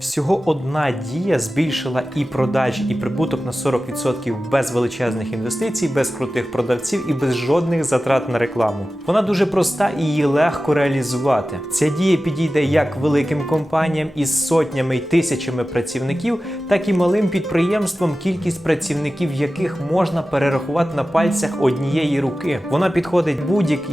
Всього одна дія збільшила і продажі, і прибуток на 40% без величезних інвестицій, без крутих продавців і без жодних затрат на рекламу. Вона дуже проста і її легко реалізувати. Ця дія підійде як великим компаніям із сотнями й тисячами працівників, так і малим підприємствам, кількість працівників яких можна перерахувати на пальцях однієї руки. Вона підходить будь-якій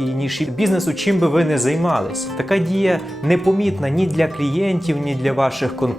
ніші бізнесу, чим би ви не займались. Така дія непомітна ні для клієнтів, ні для ваших конкурентів,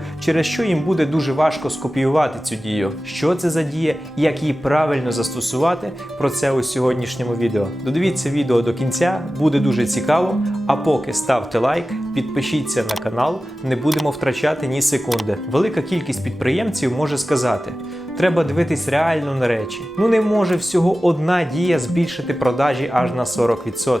через що їм буде дуже важко скопіювати цю дію. Що це за дія як її правильно застосувати? Про це у сьогоднішньому відео. Додивіться відео до кінця, буде дуже цікаво. А поки ставте лайк, підпишіться на канал, не будемо втрачати ні секунди. Велика кількість підприємців може сказати. Треба дивитись реально на речі. Ну не може всього одна дія збільшити продажі аж на 40%.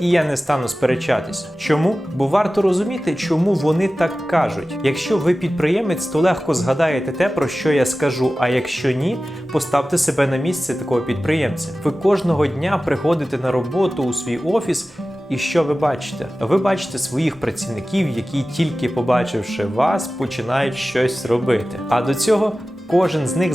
І я не стану сперечатись. Чому? Бо варто розуміти, чому вони так кажуть. Якщо ви підприємець, то легко згадаєте те, про що я скажу. А якщо ні, поставте себе на місце такого підприємця. Ви кожного дня приходите на роботу у свій офіс. І що ви бачите? Ви бачите своїх працівників, які тільки побачивши вас, починають щось робити. А до цього Кожен з них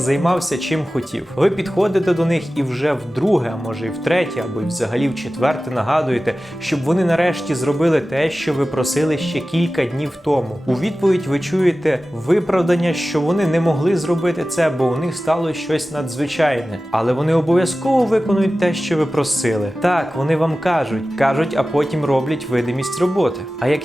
займався чим хотів. Ви підходите до них і вже вдруге, а може і втретє, або й взагалі в четверте нагадуєте, щоб вони нарешті зробили те, що ви просили ще кілька днів тому. У відповідь ви чуєте виправдання, що вони не могли зробити це, бо у них стало щось надзвичайне. Але вони обов'язково виконують те, що ви просили. Так, вони вам кажуть, кажуть, а потім роблять видимість роботи. А як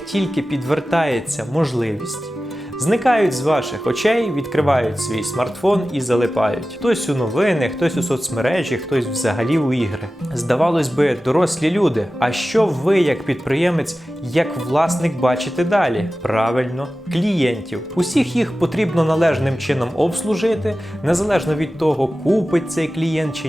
тільки підвертається можливість. Зникають з ваших очей, відкривають свій смартфон і залипають. Хтось у новини, хтось у соцмережі, хтось взагалі у ігри. Здавалось би, дорослі люди. А що ви, як підприємець, як власник, бачите далі? Правильно, клієнтів. Усіх їх потрібно належним чином обслужити, незалежно від того, купить цей клієнт чи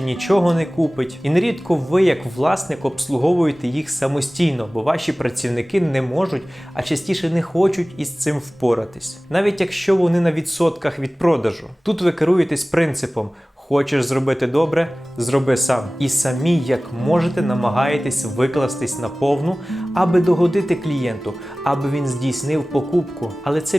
нічого не купить. І нерідко ви, як власник, обслуговуєте їх самостійно, бо ваші працівники не можуть, а частіше не хочуть із цим впоратись навіть якщо вони на відсотках від продажу. Тут ви керуєтесь принципом. Хочеш зробити добре, зроби сам. І самі, як можете, намагаєтесь викластись на повну, аби догодити клієнту, аби він здійснив покупку. Але це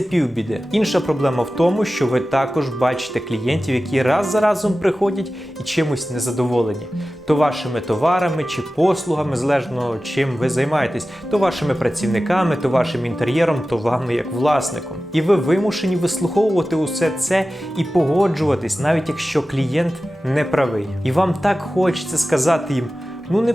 півбіди. Інша проблема в тому, що ви також бачите клієнтів, які раз за разом приходять і чимось незадоволені. То вашими товарами чи послугами, залежно чим ви займаєтесь, то вашими працівниками, то вашим інтер'єром, то вами як власником. І ви вимушені вислуховувати усе це і погоджуватись, навіть якщо клієнт не правий. І вам так хочеться сказати їм. Ну не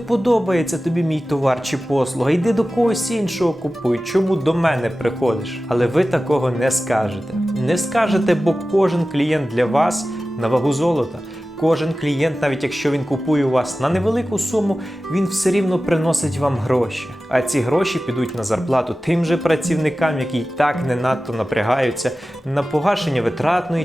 подобається тобі мій товар чи послуга, йди до когось іншого купуй. Чому до мене приходиш? Але ви такого не скажете. Не скажете, бо кожен клієнт для вас на вагу золота. Кожен клієнт, навіть якщо він купує у вас на невелику суму, він все рівно приносить вам гроші. А ці гроші підуть на зарплату тим же працівникам, які й так не надто напрягаються, на погашення витратної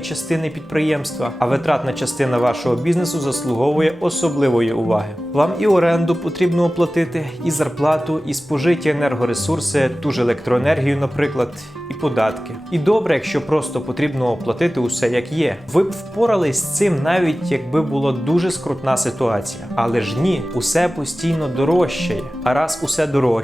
частини підприємства. А витратна частина вашого бізнесу заслуговує особливої уваги. Вам і оренду потрібно оплатити, і зарплату, і спожиті енергоресурси, ту ж електроенергію, наприклад, і податки. І добре, якщо просто потрібно оплатити усе як є. Ви б впорались з цим навіть якби була дуже скрутна ситуація. Але ж ні, усе постійно дорожчає. А раз усе дорожчає,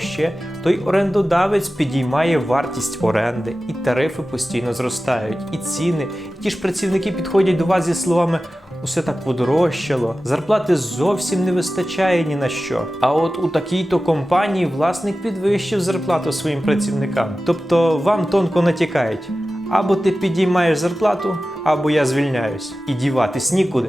то й орендодавець підіймає вартість оренди, і тарифи постійно зростають, і ціни. І ті ж працівники підходять до вас зі словами. Усе так подорожчало, зарплати зовсім не вистачає ні на що. А от у такій-то компанії власник підвищив зарплату своїм працівникам. Тобто вам тонко натякають. Або ти підіймаєш зарплату, або я звільняюсь. І діватись нікуди.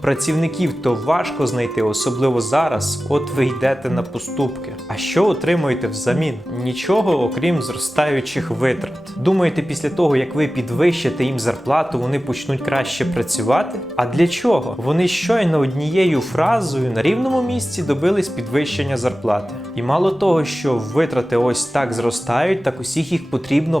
Працівників то важко знайти, особливо зараз. От ви йдете на поступки. А що отримуєте взамін? Нічого, окрім зростаючих витрат. Думаєте, після того, як ви підвищите їм зарплату, вони почнуть краще працювати? А для чого? Вони щойно однією фразою на рівному місці добились підвищення зарплати. І мало того, що витрати ось так зростають, так усіх їх потрібно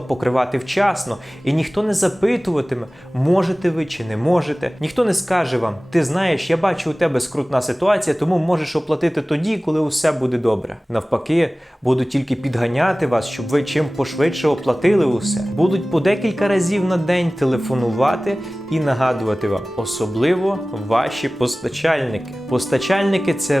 покривати вчасно. І ніхто не запитуватиме, можете ви чи не можете. Ніхто не скаже вам, ти знаєш, я бачу у тебе скрутна ситуація, тому можеш оплатити тоді, коли усе буде добре. Навпаки, будуть тільки підганяти вас, щоб ви чим пошвидше оплатили усе. Будуть по декілька разів на день телефонувати і нагадувати вам, особливо ваші постачальники. Постачальники це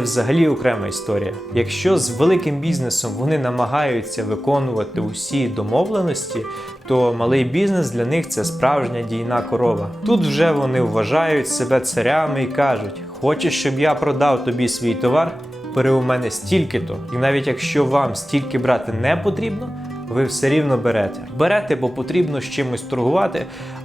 взагалі окрема історія. Якщо з великим бізнесом вони намагаються виконувати усі домовленості, то малий бізнес для них це справжня дійна корова. Тут вже вони вважають себе царями і кажуть: хочеш, щоб я продав тобі свій товар? Бери у мене стільки-то. І навіть якщо вам стільки брати не потрібно, ви все рівно берете. Берете, бо потрібно з чимось торгувати.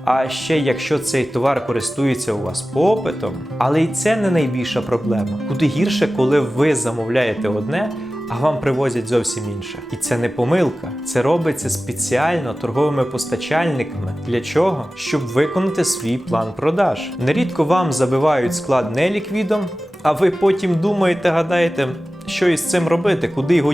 А ще якщо цей товар користується у вас попитом, але і це не найбільша проблема. Куди гірше, коли ви замовляєте одне. А вам привозять зовсім інше. І це не помилка. Це робиться спеціально торговими постачальниками. Для чого? Щоб виконати свій план продаж. Нерідко вам забивають склад не ліквідом, а ви потім думаєте, гадаєте, що із цим робити, куди його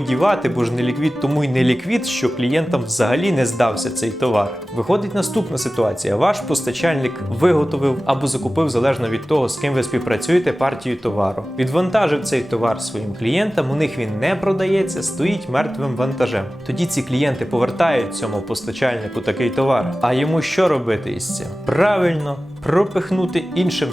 дівати, бо ж не ліквід, тому й не ліквід, що клієнтам взагалі не здався цей товар. Виходить наступна ситуація: ваш постачальник виготовив або закупив залежно від того, з ким ви співпрацюєте партію товару. Відвантажив цей товар своїм клієнтам. У них він не продається, стоїть мертвим вантажем. Тоді ці клієнти повертають цьому постачальнику такий товар. А йому що робити із цим? Правильно. Пропихнути іншим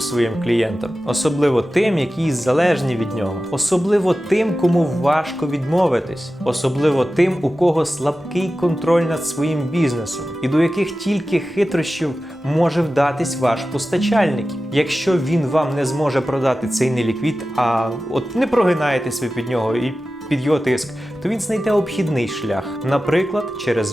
своїм клієнтам, особливо тим, які залежні від нього, особливо тим, кому важко відмовитись, особливо тим, у кого слабкий контроль над своїм бізнесом, і до яких тільки хитрощів може вдатись ваш постачальник. Якщо він вам не зможе продати цей неліквід, а от не прогинаєтесь ви під нього і під його тиск, то він знайде обхідний шлях, наприклад, через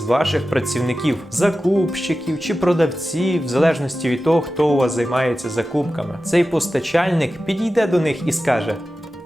ваших працівників, закупщиків чи продавців, в залежності від того, хто у вас займається закупками. Цей постачальник підійде до них і скаже.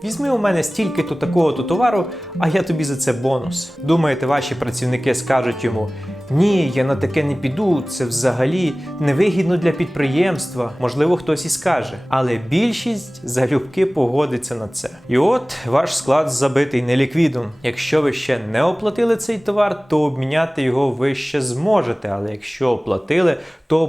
Візьми у мене стільки-то такого-то товару, а я тобі за це бонус. Думаєте, ваші працівники скажуть йому: ні, я на таке не піду, це взагалі невигідно для підприємства. Можливо, хтось і скаже. Але більшість залюбки погодиться на це. І от ваш склад забитий неліквідом. Якщо ви ще не оплатили цей товар, то обміняти його ви ще зможете. Але якщо оплатили, то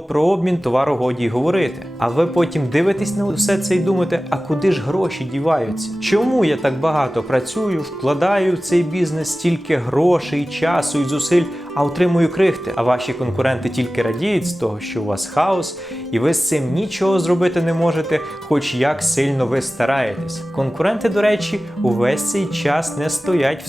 про обмін товару годі й говорити. А ви потім дивитесь на все це і думаєте, а куди ж гроші діваються? Чому я так багато працюю, вкладаю в цей бізнес стільки грошей, часу і зусиль, а отримую крихти? А ваші конкуренти тільки радіють з того, що у вас хаос, і ви з цим нічого зробити не можете, хоч як сильно ви стараєтесь. Конкуренти, до речі, увесь цей час не стоять в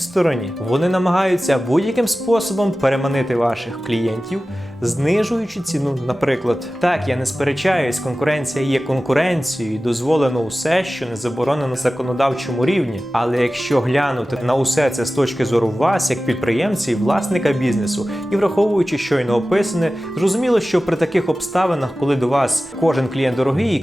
стороні. Вони намагаються будь-яким способом переманити ваших клієнтів знижуючи ціну, наприклад. Так, я не сперечаюсь, конкуренція є конкуренцією, і дозволено усе, що не заборонено на законодавчому рівні. Але якщо глянути на усе це з точки зору вас, як підприємця і власника бізнесу, і враховуючи щойно описане, зрозуміло, що при таких обставинах, коли до вас кожен клієнт дорогий, і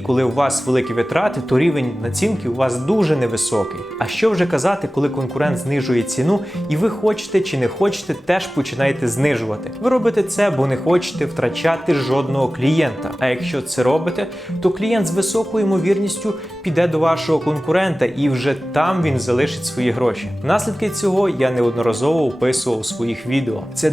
коли у вас великі витрати, то рівень націнки у вас дуже невисокий. А що вже казати, коли конкурент знижує ціну, і ви хочете чи не хочете, теж починаєте знижувати. Ви робите це, бо не хочете втрачати жодного клієнта. А якщо це робите, то клієнт з високою ймовірністю піде до вашого конкурента і вже там він залишить свої гроші. Наслідки цього я неодноразово описував у своїх відео. Це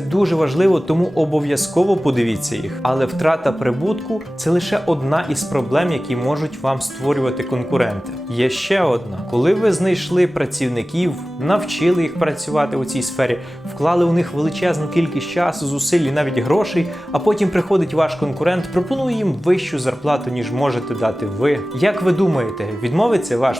дуже важливо, тому обов'язково подивіться їх. Але втрата прибутку це лише одна із проблем, які можуть вам створювати конкуренти. Є ще одна: коли ви знайшли працівників, навчили їх працювати у цій сфері, вклали у них величезну кількість часу, зусиль і навіть грошей, а потім приходить ваш конкурент, пропонує їм вищу зарплату, ніж можете дати ви. Як ви думаєте, відмовиться ваш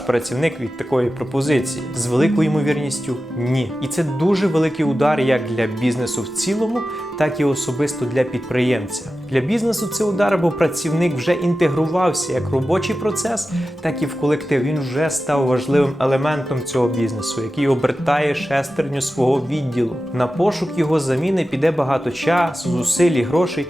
працівник від такої пропозиції? З великою ймовірністю ні. І це дуже великий удар як для бізнесу в цілому, так і особисто для підприємця. Для бізнесу це удар, бо працівник вже інтегрувався як робочий процес, так і в колектив. Він вже став важливим елементом цього бізнесу, який обертає шестерню свого відділу. На пошук його заміни піде багато часу, зусиль грошей,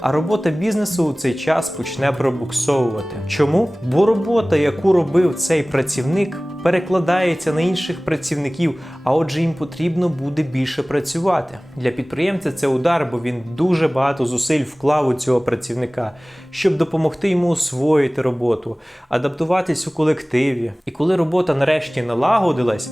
а робота бізнесу у цей час почне пробуксовувати. Чому? Бо робота, яку робив цей працівник, перекладається на інших працівників, а отже, їм потрібно буде більше працювати. Для підприємця це удар, бо він дуже багато зусиль вклав у цього працівника, щоб допомогти йому освоїти роботу, адаптуватись у колективі. І коли робота нарешті налагодилась.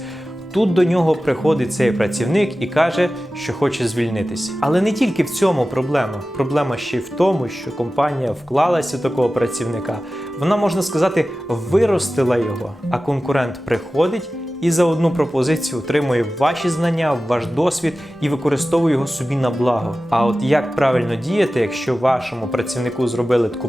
Тут до нього приходить цей працівник і каже, що хоче звільнитися. Але не тільки в цьому проблема. Проблема ще й в тому, що компанія вклалася такого працівника. Вона, можна сказати, виростила його, а конкурент приходить і за одну пропозицію отримує ваші знання, ваш досвід і використовує його собі на благо. А от як правильно діяти, якщо вашому працівнику зробили таку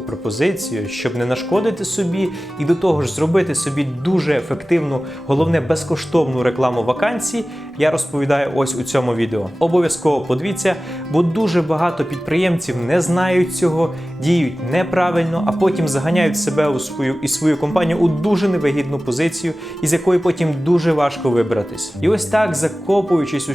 пропозицію, щоб не нашкодити собі і до того ж зробити собі дуже ефективну, головне безкоштовну рекламу вакансій, я розповідаю ось у цьому відео. Обов'язково подивіться, бо дуже багато підприємців не знають цього, діють неправильно, а потім заганяють себе у свою і свою компанію у дуже невигідну позицію, із якої потім дуже важко вибратись. І ось так, закопуючись у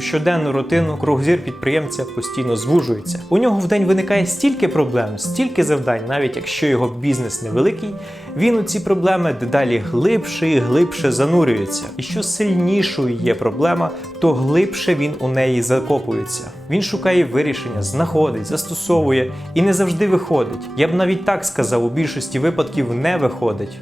щоденну рутину, кругзір підприємця постійно звужується. У нього в день виникає стільки проблем, стільки завдань, навіть якщо його бізнес невеликий, він у ці проблеми дедалі глибше і глибше занурюється. І що сильнішою є проблема, то глибше він у неї закопується. Він шукає вирішення, знаходить, застосовує і не завжди виходить. Я б навіть так сказав, у більшості випадків не виходить.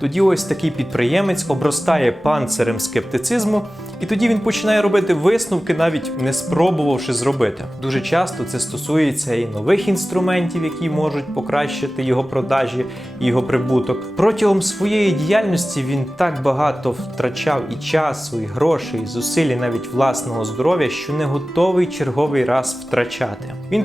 Тоді ось такий підприємець обростає панцирем скептицизму, і тоді він починає робити висновки, навіть не спробувавши зробити. Дуже часто це стосується і нових інструментів, які можуть покращити його продажі і його прибуток. Протягом своєї діяльності він так багато втрачав і часу, і грошей, і зусиль, навіть власного здоров'я, що не готовий черговий раз втрачати. Він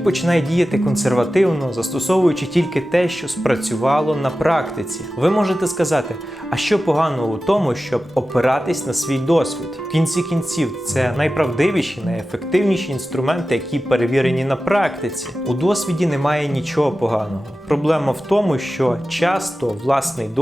починає діяти консервативно, застосовуючи тільки те, що спрацювало на практиці. Ви можете сказати, а що поганого у тому, щоб опиратись на свій досвід? В кінці кінців це найправдивіші, найефективніші інструменти, які перевірені на практиці. У досвіді немає нічого поганого. Проблема в тому, що часто власний досвід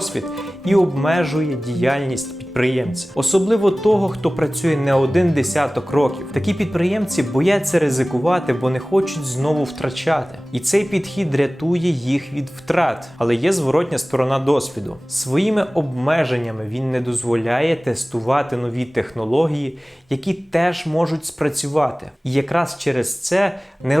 і обмежує діяльність підприємця, особливо того, хто працює не один десяток років. Такі підприємці бояться ризикувати, бо не хочуть знову втрачати. І цей підхід рятує їх від втрат, але є зворотня сторона досвіду. Своїми обмеженнями він не дозволяє тестувати нові технології, які теж можуть спрацювати. І якраз через це не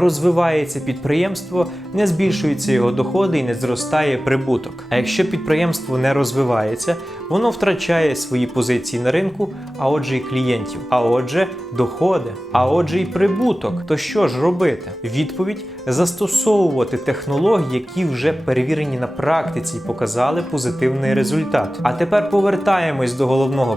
розвивається підприємство, не збільшуються його доходи і не зростає прибуток. А якщо підприємство не розвивається, воно втрачає свої позиції на ринку, а отже, і клієнтів, а отже, доходи, а отже, і прибуток. То що ж робити? Відповідь застосовувати технології, які вже перевірені на практиці і показали позитивний результат. А тепер повертаємось до головного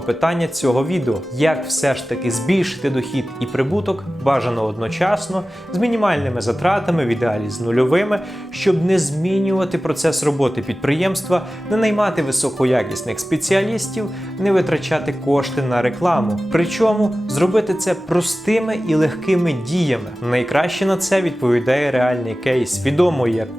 питання цього відео: як все ж таки збільшити дохід і прибуток бажано одночасно з мінімальними затратами, в ідеалі з нульовими, щоб не змінювати процес роботи підприємства, не наймати високоякісних спеціалістів, не витрачати кошти на рекламу. Причому зробити це простими і легкими діями. Найкраще на це відповідає реальний кейс, відомої як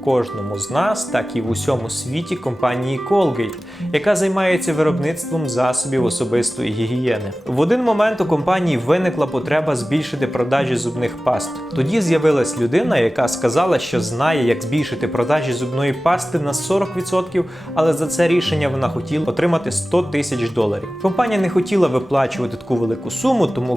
кожному з нас, так і в усьому світі компанії Colgate, яка займається виробництвом засобів особистої гігієни. В один момент у компанії виникла потреба збільшити продажі зубних паст. Тоді з'явилась людина, яка сказала, що знає, як збільшити продажі зубної пасти на 40%, але за це рішення вона хотіла отримати 100 тисяч доларів. Компанія не хотіла виплачувати таку велику суму, тому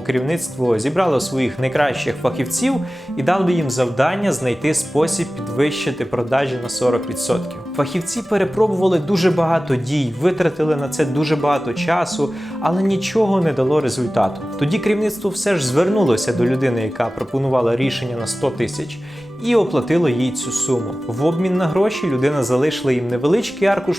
керівництво зібрало своїх найкращих фахівців і дало їм завдання знайти спосіб підвищити продажі на 40%. Фахівці перепробували дуже багато дій, витратили на це дуже багато часу, але нічого не дало результату. Тоді керівництво все ж звернулося до людини, яка пропонувала рішення на 100 тисяч. І оплатило їй цю суму. В обмін на гроші людина залишила їм невеличкий аркуш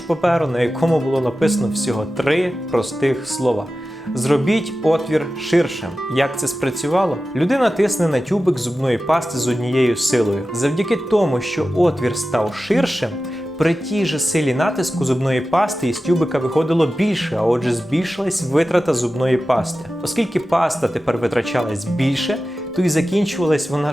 паперу, на якому було написано всього три простих слова. Зробіть отвір ширшим. Як це спрацювало? Людина тисне на тюбик зубної пасти з однією силою. Завдяки тому, що отвір став ширшим, при тій же силі натиску зубної пасти із тюбика виходило більше, а отже, збільшилась витрата зубної пасти. Оскільки паста тепер витрачалась більше, то і закінчувалась вона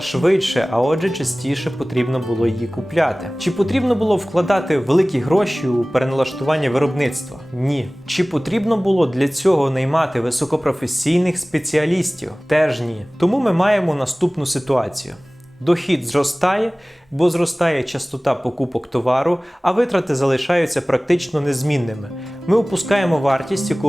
швидше, а отже, частіше потрібно було її купляти. Чи потрібно було вкладати великі гроші у переналаштування виробництва? Ні. Чи потрібно було для цього наймати високопрофесійних спеціалістів? Теж ні. Тому ми маємо наступну ситуацію. Дохід зростає, бо зростає частота покупок товару, а витрати залишаються практично незмінними. Ми опускаємо вартість, яку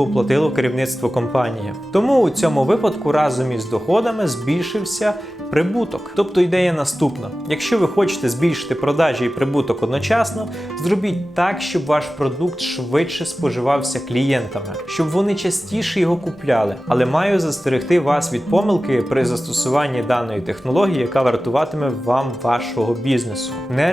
оплатило керівництво компанії. Тому у цьому випадку разом із доходами збільшився прибуток. Тобто ідея наступна: якщо ви хочете збільшити продажі і прибуток одночасно, зробіть так, щоб ваш продукт швидше споживався клієнтами, щоб вони частіше його купляли. Але маю застерегти вас від помилки при застосуванні даної технології, яка вартуватиме вам вашого бізнесу. Не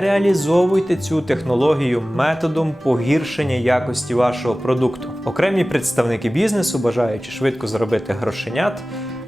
реалізовуйте цю технологію методом погіршення якості вашого продукту. Окремі представники бізнесу, бажаючи швидко заробити грошенят,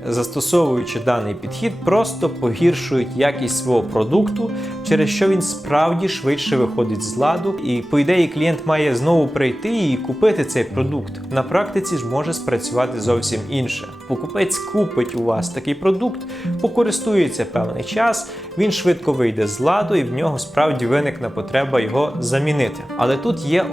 застосовуючи даний підхід, просто погіршують якість свого продукту, через що він справді швидше виходить з ладу, і по ідеї клієнт має знову прийти і купити цей продукт. На практиці ж може спрацювати зовсім інше. Покупець купить у вас такий продукт, покористується певний час, він швидко вийде з ладу, і в нього справді виникне потреба його замінити. Але тут є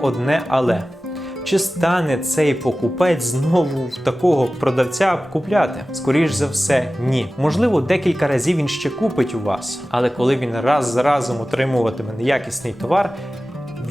одне але. Чи стане цей покупець знову в такого продавця купляти? Скоріш за все, ні. Можливо, декілька разів він ще купить у вас, але коли він раз за разом отримуватиме неякісний товар,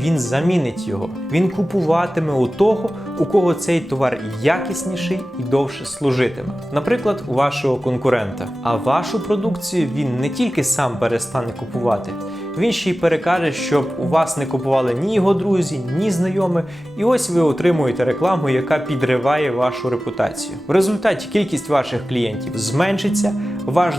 він замінить його. Він купуватиме у того, у кого цей товар якісніший і довше служитиме. Наприклад, у вашого конкурента. А вашу продукцію він не тільки сам перестане купувати, він ще й перекаже, щоб у вас не купували ні його друзі, ні знайомі. І ось ви отримуєте рекламу, яка підриває вашу репутацію. В результаті кількість ваших клієнтів зменшиться, ваш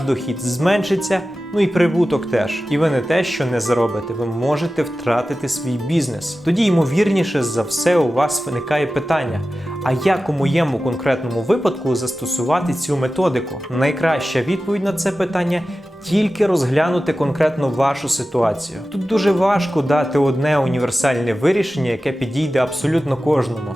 дохід зменшиться. Ну і прибуток теж. І ви не те, що не заробите, ви можете втратити свій бізнес. Тоді, ймовірніше за все, у вас виникає питання: а як у моєму конкретному випадку застосувати цю методику? Найкраща відповідь на це питання тільки розглянути конкретно вашу ситуацію. Тут дуже важко дати одне універсальне вирішення, яке підійде абсолютно кожному.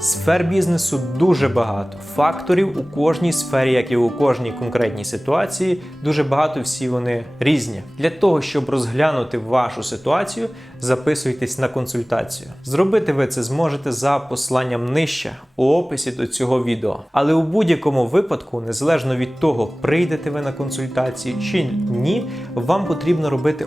Сфер бізнесу дуже багато. Факторів у кожній сфері, як і у кожній конкретній ситуації, дуже багато всі вони різні. Для того, щоб розглянути вашу ситуацію, записуйтесь на консультацію. Зробити ви це зможете за посиланням нижче у описі до цього відео. Але у будь-якому випадку, незалежно від того, прийдете ви на консультацію чи ні, вам потрібно робити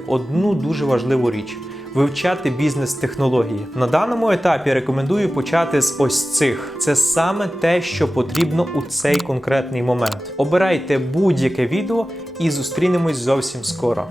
одну дуже важливу річ. Вивчати бізнес-технології на даному етапі рекомендую почати з ось цих. Це саме те, що потрібно у цей конкретний момент. Обирайте будь-яке відео і зустрінемось зовсім скоро.